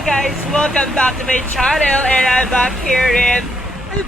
Hi guys! Welcome back to my channel and I'm back here in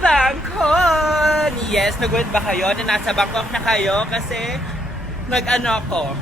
Bangkok! Yes, nagulat ba kayo na nasa Bangkok na kayo kasi nag-ano ako.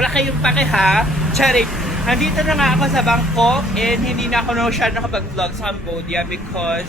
Wala kayong pake ha? Charing! Nandito na nga ako sa Bangkok and hindi na ako na siya nakapag-vlog sa Cambodia because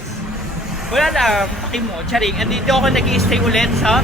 wala lang, paki mo, charing. Andito ako nag stay ulit sa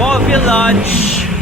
Movie Lodge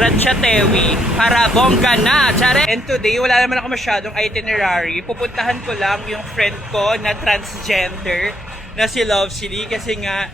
Ratchatewi para bongga na, tsare! And today, wala naman ako masyadong itinerary. Pupuntahan ko lang yung friend ko na transgender na si Love Silly kasi nga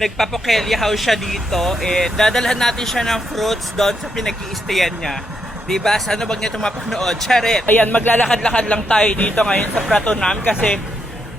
nagpapokelya house siya dito. Eh, dadalhan natin siya ng fruits doon sa pinag niya. Diba? Sana wag niya tumapanood. Charet! Ayan, maglalakad-lakad lang tayo dito ngayon sa Pratunam kasi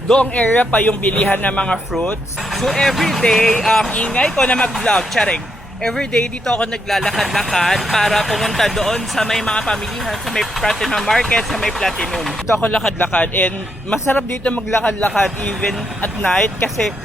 doong area pa yung bilihan ng mga fruits. So everyday, um, ingay ko na mag-vlog, charing. Everyday dito ako naglalakad-lakad para pumunta doon sa may mga pamilihan, sa may Platinum Market, sa may Platinum. Dito ako lakad-lakad and masarap dito maglakad-lakad even at night kasi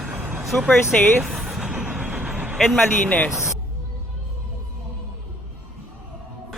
super safe and malinis.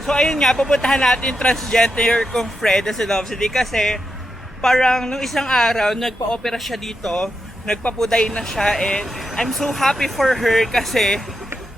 So ayun nga, pupuntahan natin yung transgender kong Fred sa Love City kasi parang nung isang araw, nagpa-opera siya dito, nagpapuday na siya and I'm so happy for her kasi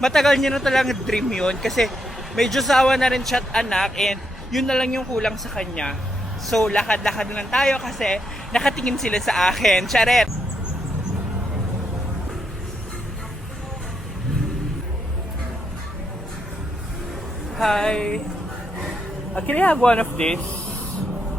matagal niya na talagang dream yun kasi may josawa na rin siya anak and yun na lang yung kulang sa kanya. So lakad-lakad na lang tayo kasi nakatingin sila sa akin. Charet! Hi! Uh, can I have one of this?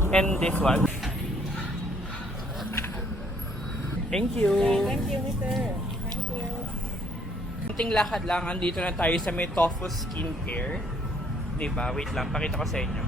And this one? Thank you! Thank you, mister. Kunting lakad lang, andito na tayo sa may Tofu Skincare. Diba? Wait lang, pakita ko sa inyo.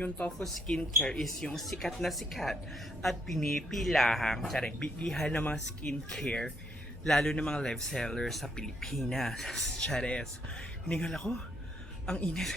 Yung Tofu Skincare is yung sikat na sikat at pinipilahang, tsaring, bilihan ng mga skincare, lalo ng mga live sellers sa Pilipinas. Chares. Hiningal ako. Ang init.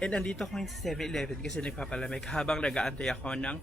And andito ako ngayon sa 7-Eleven kasi nagpapalamig habang nag-aantay ako ng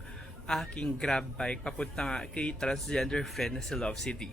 aking grab bike papunta nga kay transgender friend na si Love City.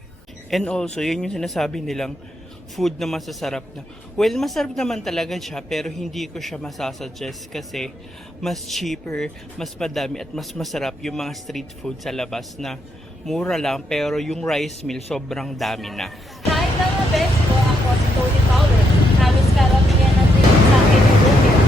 And also, yun yung sinasabi nilang food na masasarap na. Well, masarap naman talaga siya pero hindi ko siya masasuggest kasi mas cheaper, mas madami at mas masarap yung mga street food sa labas na mura lang pero yung rice meal sobrang dami na. Hi mga best ko, ako si Tony Fowler. Halos karamihan na din sa akin yung bukid.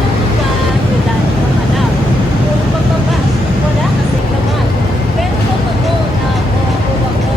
Puro pa, wala namang alam. Puro pagbabas, wala kasing laman. Pero totoo na ako, uwag ko,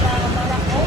sa barako,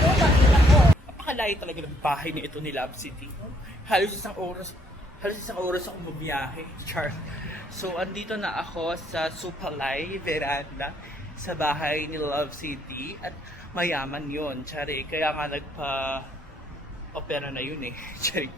utang ina ko. Napakalayo talaga ng bahay ni ito ni Love City. Halos isang oras, halos isang oras ako bumiyahe. Char. So, andito na ako sa Supalay Veranda sa bahay ni Love City at mayaman yon Chari. Kaya nga nagpa opera na yun eh. Chari.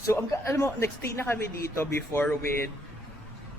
So, ang, alam mo, nagstay na kami dito before with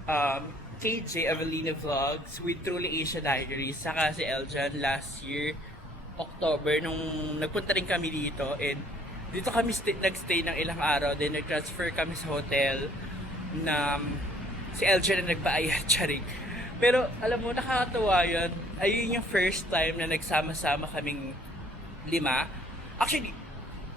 um, KJ Evelina Vlogs with Truly Asia Diaries saka si Eljan last year October nung nagpunta rin kami dito and dito kami stay, nagstay ng ilang araw. Then nag-transfer kami sa hotel na si Eljan na nagpaayat charing. Pero alam mo nakakatawa yun. Ayun yung first time na nagsama-sama kaming lima. Actually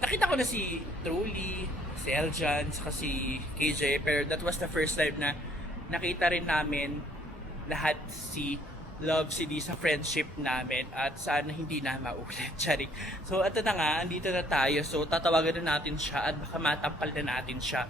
nakita ko na si Truly si Eljan saka si KJ pero that was the first time na nakita rin namin lahat si Love CD sa friendship namin at sana hindi na maulit. Charing. So, ito na nga, andito na tayo. So, tatawagan na natin siya at baka matampal na natin siya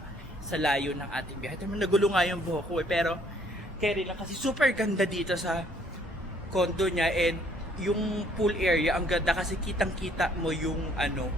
sa layo ng ating biyahe. Ito nagulo nga yung buhok ko eh, pero carry lang kasi super ganda dito sa condo niya and yung pool area ang ganda kasi kitang-kita mo yung ano,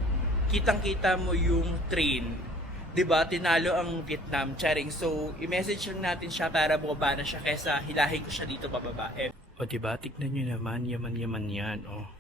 kitang-kita mo yung train. 'Di ba? Tinalo ang Vietnam, charing. So, i-message lang natin siya para bumaba na siya kaysa hilahin ko siya dito pababa. Eh, o diba, tignan nyo naman, yaman-yaman yan, oh.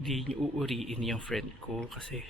Hindi nyo uuriin yung friend ko kasi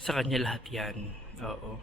sa kanya lahat yan. Oo.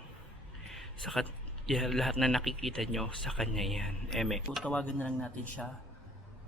Sa kan yan, lahat na nakikita nyo, sa kanya yan. Eme. So, tawagan na lang natin siya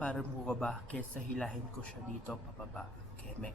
para bumaba kaysa hilahin ko siya dito pababa. Keme.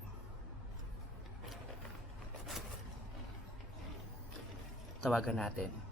Tawagan natin.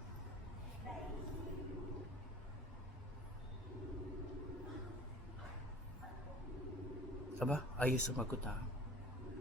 Aba, ayaw sumagot ha.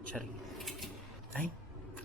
Charing. Ay,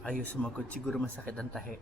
ayaw sumagot. Siguro masakit ang tahe.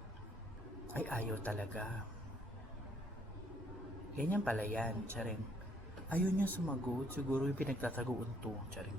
Ay, ayaw talaga. Ganyan pala yan, charing. Ayaw niya sumagot. Siguro yung pinagtataguan to, charing.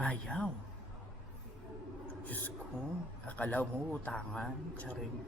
Ayaw. Diyos ko, akala mo utangan, charing.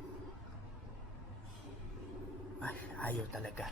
Ay, ayaw talaga.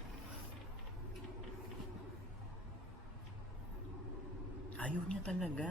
Ayaw niya talaga.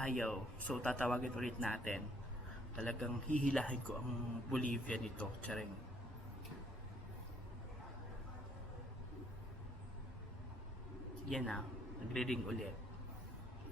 Ayaw. So, tatawagin ulit natin. Talagang hihilahin ko ang Bolivia nito. Charing. Yan na. Nagre-ring ulit.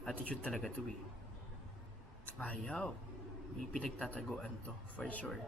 Attitude talaga to eh. Ayaw. May pinagtataguan to. For sure.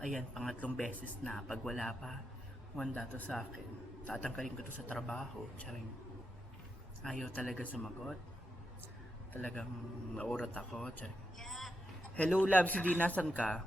Ayan, pangatlong beses na. Pag wala pa, wanda to sa akin. Tatangkalin ko to sa trabaho. Charing. Ayaw talaga sumagot. Talagang naurat ako. Charing. Hello, love. Si Dina, saan ka?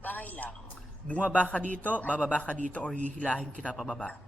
Bahay lang. Bumaba ka dito, bababa ka dito, or hihilahin kita pababa.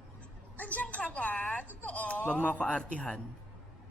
Andiyan ka ba? Totoo? Huwag mo ako artihan.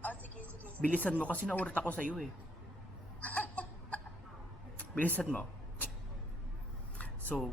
Oh, sige, sige. sige. Bilisan mo kasi naurat ako sa'yo eh. Bilisan mo. So,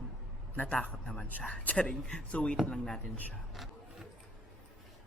natakot naman siya. Charing. So, wait lang natin siya.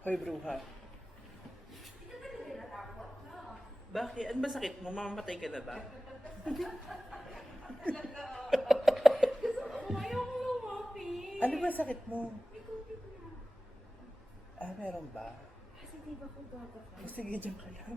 Hoy, bruha. Bakit? Ano ba sakit mo? Mamamatay ka na ba? Ayaw ko lumapit. Ano ba sakit mo? Ah, meron ba? Kasi di ba ko gagawin? Oh, Sige, dyan ka lang.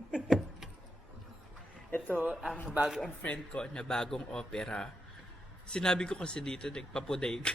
Ito, ang bago ang friend ko na bagong opera. Sinabi ko kasi dito, nagpapuday ka.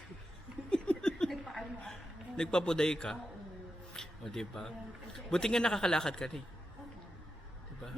nagpapuday ka. O, diba? Buti nga nakakalakad ka rin. Diba?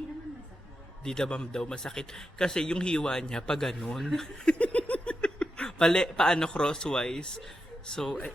Di naman daw masakit. Kasi yung hiwa niya, pa ganun. Pali, paano crosswise. So, eh,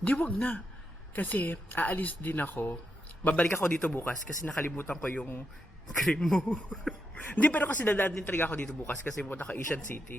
Di wag na. Kasi aalis din ako. Babalik ako dito bukas kasi nakalimutan ko yung cream mo. Hindi, pero kasi dadaan din talaga ako dito bukas kasi punta ka Asian City.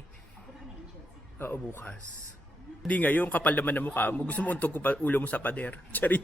Oo, bukas. Hindi ngayon, kapal naman na mukha mo. Gusto mo untog ko pa ulo mo sa pader. Charing.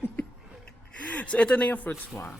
so, ito na yung fruits mo. ah.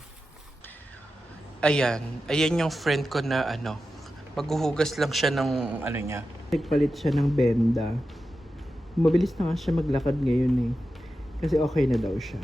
Ayan. Ayan yung friend ko na ano. Maghuhugas lang siya ng ano niya. Nagpalit siya ng benda. Mabilis na nga siya maglakad ngayon eh. Kasi okay na daw siya.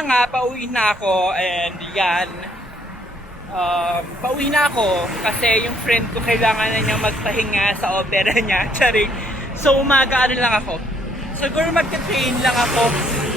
Na nga, pauwi na ako and yan. Um, pauwi na ako kasi yung friend ko kailangan na niyang magpahinga sa opera niya. Charing. So umaga ano lang ako. Siguro magka-train lang ako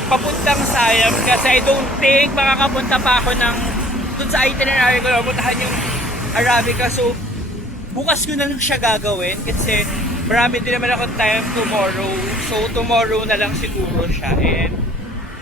papuntang Siam kasi I don't think makakapunta pa ako ng dun sa itinerary ko puntahan yung Arabica. So bukas ko na lang siya gagawin kasi marami din naman ako time tomorrow. So tomorrow na lang siguro siya. And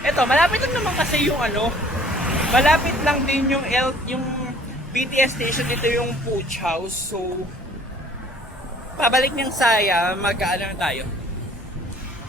eto, malapit lang naman kasi yung ano, malapit lang din yung L, yung BTS station dito yung Pooch House. So pabalik niyang saya, mag-ano na tayo.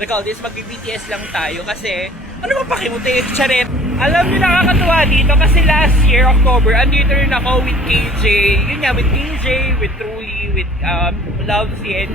Recall this, mag-BTS lang tayo kasi ano ba pakimuti? Charet! Alam niyo nakakatuwa dito kasi last year, October, andito rin ako with KJ. Yun nga, with KJ, with Truly, with um, Lovesy and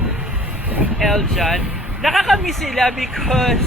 Eljan. Nakakamiss sila because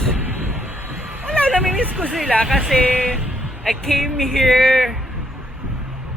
wala, namimiss ko sila kasi I came here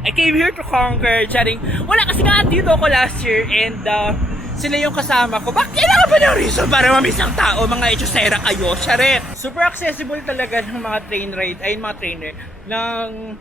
I came here to conquer, charing. Wala kasi nga dito ako last year and uh, sila yung kasama ko. Bakit kailangan ba ng reason para mamiss ang tao? Mga echosera kayo, charet. Super accessible talaga ng mga train ride, ay mga trainer, ng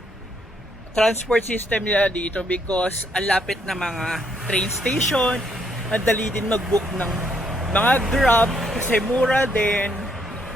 transport system nila dito because ang lapit na mga train station, ang dali din mag-book ng mga grab kasi mura din.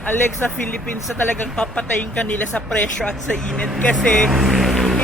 Alexa Philippines sa talagang papatayin ka nila sa presyo at sa init kasi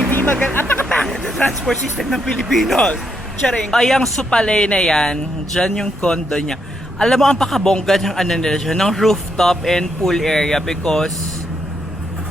hindi maganda at nakapangit ang transport system ng Pilipinos. Charing. Ay, ang supalay na yan, dyan yung condo niya. Alam mo, ang pakabongga ng ano nila dyan, ng rooftop and pool area because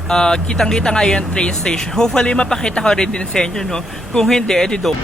uh, kitang-kita nga yung train station. Hopefully, mapakita ko rin din sa inyo, no? Kung hindi, edi do.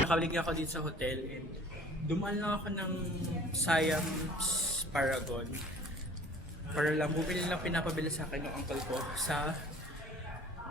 Nakabalik ako din sa hotel and dumaan lang ako ng Siam's Paragon para lang bumili lang pinapabili sa akin yung uncle ko sa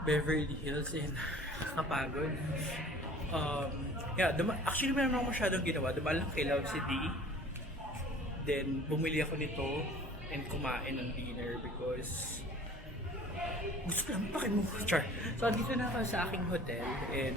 Beverly Hills and nakapagod. Um, yeah, duma- actually meron ako masyadong ginawa. Dumaan lang kay Love City. Then, bumili ako nito and kumain ng dinner because gusto ko lang pakin mo. Char. So, dito na ako sa aking hotel. And,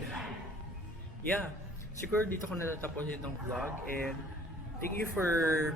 yeah. Siguro dito ko natatapusin itong vlog. And, thank you for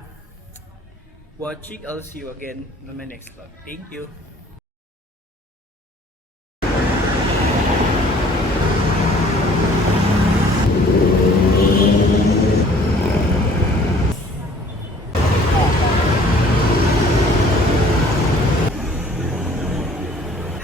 watching. I'll see you again on my next vlog. Thank you.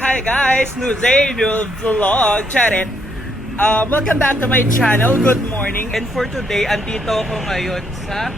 Hi guys! New Vlog! Charet! Um, welcome back to my channel. Good morning. And for today, andito ako ngayon sa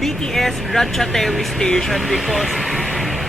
BTS Ratchatewi Station because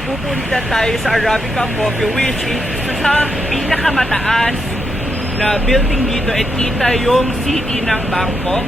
pupunta tayo sa Arabica Coffee which is isa sa pinakamataas na building dito at kita yung city ng Bangkok.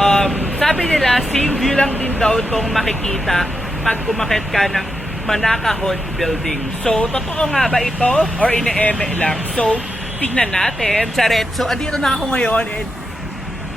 Um, sabi nila, same view lang din daw itong makikita pag kumakit ka ng Manakahon Building. So, totoo nga ba ito? Or ine-eme lang? So, tignan natin. Charet. So, andito na ako ngayon and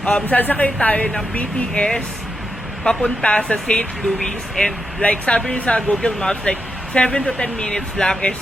um, sasakay tayo ng BTS papunta sa St. Louis and like sabi niya sa Google Maps, like 7 to 10 minutes lang is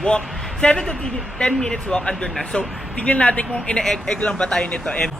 walk 7 to 10 minutes walk andun na. So, tingnan natin kung ina-egg lang ba tayo nito. And,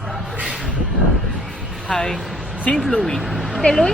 hi, St. Louis. Teloy?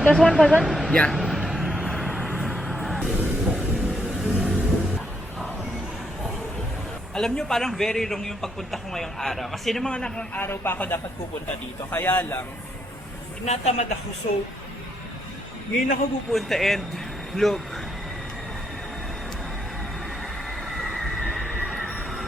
Just one person? Yeah. Alam nyo, parang very wrong yung pagpunta ko ngayong araw. Kasi ng mga nakang araw pa ako dapat pupunta dito. Kaya lang, tinatamad ako. So, ngayon ako pupunta and look.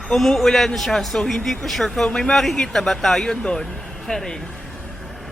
Umuulan siya. So, hindi ko sure kung may makikita ba tayo doon. Sharing.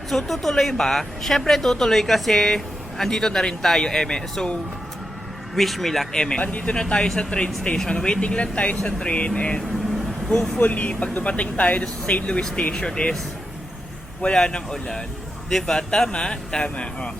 So, tutuloy ba? Siyempre, tutuloy kasi andito na rin tayo, Eme. So, wish me luck, Eme. Andito na tayo sa train station. Waiting lang tayo sa train and hopefully, pag dumating tayo sa St. Louis Station is wala nang ulan. Diba? Tama? Tama. Oh.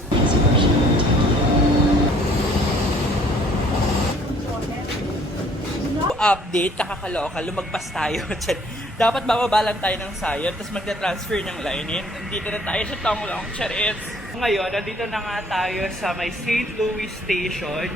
update, nakakaloka, lumagpas tayo. Dapat bababa lang tayo ng Zion, tapos magta-transfer ng line in. Nandito na tayo sa Tonglong, Charits. Ngayon, nandito na nga tayo sa may St. Louis Station.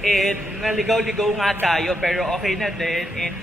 And naligaw-ligaw nga tayo, pero okay na din. And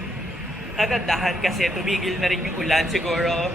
kagandahan kasi tumigil na rin yung ulan. Siguro,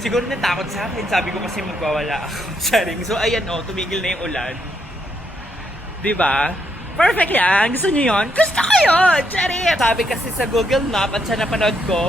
siguro natakot sa akin. Sabi ko kasi magwawala ako. Charing. So, ayan o, tumigil na yung ulan. Ba? Perfect yan. Gusto niyo yon? Gusto ko yun! Cherry! Sabi kasi sa Google Map at sa napanood ko,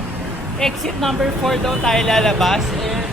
exit number 4 daw tayo lalabas. And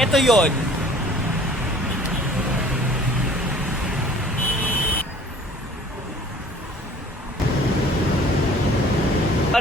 ito yon.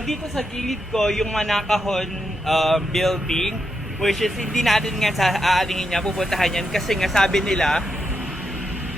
Dito sa gilid ko, yung Manakahon um, building, which is hindi natin nga sa aanihin niya, pupuntahan yan kasi nga sabi nila,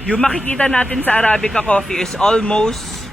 yung makikita natin sa Arabica Coffee is almost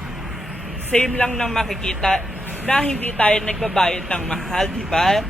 same lang ng makikita na hindi tayo nagbabayad ng mahal, di ba?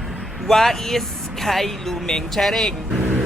Wais kay Lumeng Charing.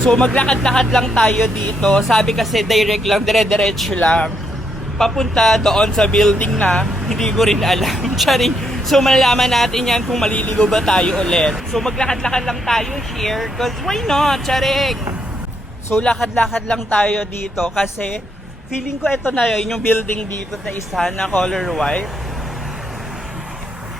So maglakad-lakad lang tayo dito. Sabi kasi direct lang, dire-diretso lang. Papunta doon sa building na hindi ko rin alam. Charing. So malalaman natin yan kung maliligo ba tayo ulit. So maglakad-lakad lang tayo here. Cause why not? Charing. So lakad-lakad lang tayo dito kasi feeling ko ito na yun, yung building dito na isa na color white.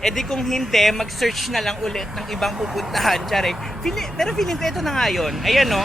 E di kung hindi, mag-search na lang ulit ng ibang pupuntahan, Charek. Feeling, pero feeling ko ito na nga yun. Ayan no.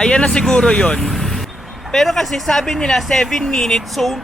Ayan na siguro yun. Pero kasi sabi nila 7 minutes, so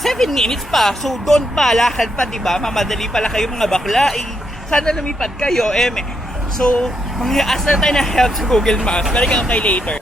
7 minutes pa. So doon pa, lakad pa, di ba? Mamadali pala kayo mga bakla. Eh, sana lumipad kayo, eme. So, mangyaas na tayo na help sa Google Maps. Balik ako kay later.